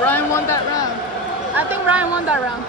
Ryan won that round. I think Ryan won that round.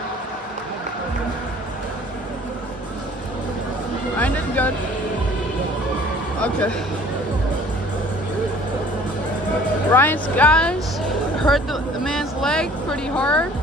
Ryan did good. Okay. Ryan's guys hurt the, the man's leg pretty hard.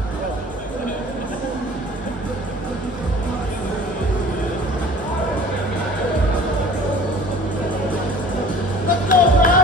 Fuck,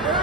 Oh,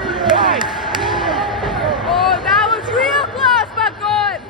good.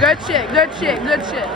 Good shit, good shit, good shit.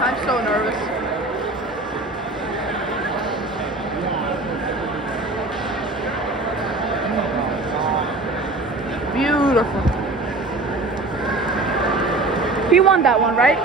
I'm so nervous. won that one, right?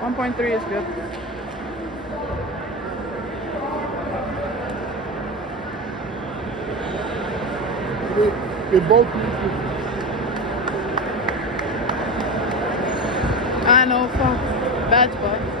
One point three is good. They, they both I know, fuck. Bad spot.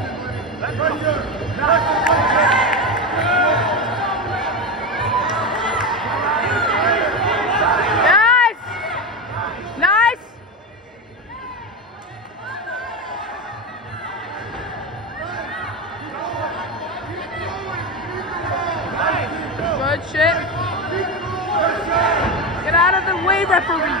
referee.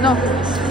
No.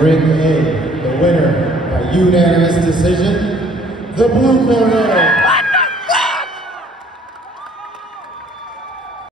Ring A, the winner by unanimous decision, the blue corner,